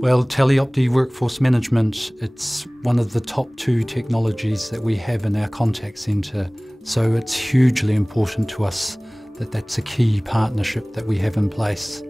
Well, Teleopti Workforce Management, it's one of the top two technologies that we have in our contact centre. So it's hugely important to us that that's a key partnership that we have in place.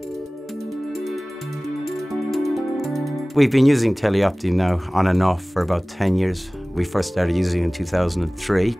We've been using Teleopti now on and off for about 10 years. We first started using it in 2003,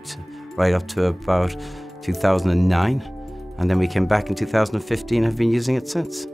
right up to about 2009. And then we came back in 2015 and have been using it since.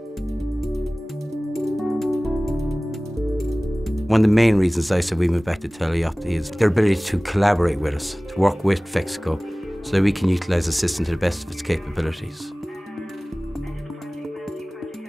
One of the main reasons I said we moved back to Teleopti is their ability to collaborate with us, to work with Fexco, so that we can utilise the system to the best of its capabilities.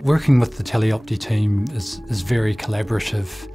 Working with the Teleopti team is, is very collaborative.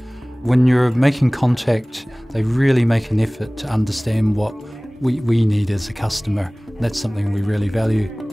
When you're making contact, they really make an effort to understand what we, we need as a customer. That's something we really value.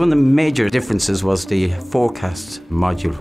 One of the major differences was the forecast module,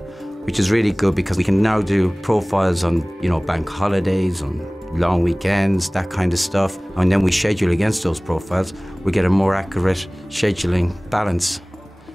which is really good because we can now do profiles on, you know, bank holidays, on long weekends, that kind of stuff. And then we schedule against those profiles. We get a more accurate scheduling balance.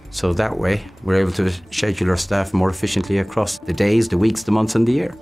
So that way, we're able to schedule our staff more efficiently across the days, the weeks, the months, and the year.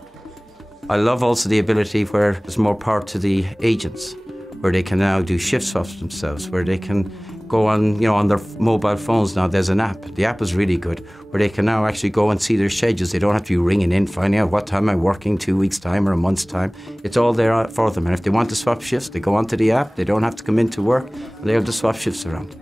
I love also the ability where there's more power to the agents, where they can now do shift swaps themselves, where they can go on, you know, on their mobile phones now, there's an app. The app is really good, where they can now actually go and see their schedules. They don't have to be ringing in, finding out what time I'm working, two weeks' time or a month's time. It's all there for them. And if they want to swap shifts, they go onto the app. They don't have to come into work, and they're able to swap shifts around.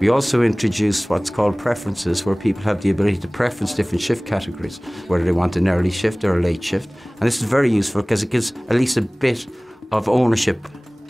We also introduced what's called preferences, where people have the ability to preference different shift categories, whether they want an early shift or a late shift. And this is very useful because it gives at least a bit of ownership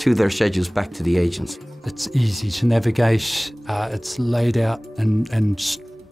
to their schedules back to the agents. It's easy to navigate, uh, it's laid out and, and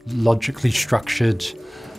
logically structured.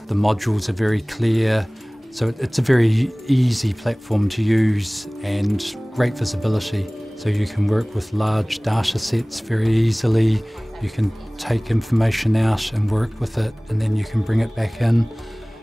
The modules are very clear, so it's a very easy platform to use and great visibility. So you can work with large data sets very easily. You can take information out and work with it, and then you can bring it back in.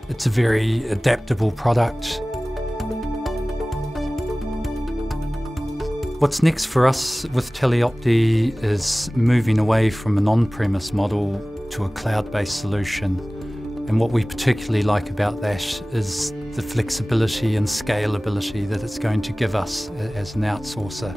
It's a very adaptable product. What's next for us with Teleopti is moving away from an on-premise model to a cloud-based solution. And what we particularly like about that is the flexibility and scalability that it's going to give us as an outsourcer.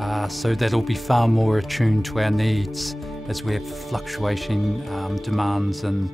Uh, so that'll be far more attuned to our needs as we have fluctuating um, demands and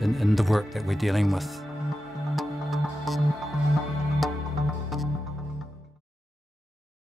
in, in the work that we're dealing with.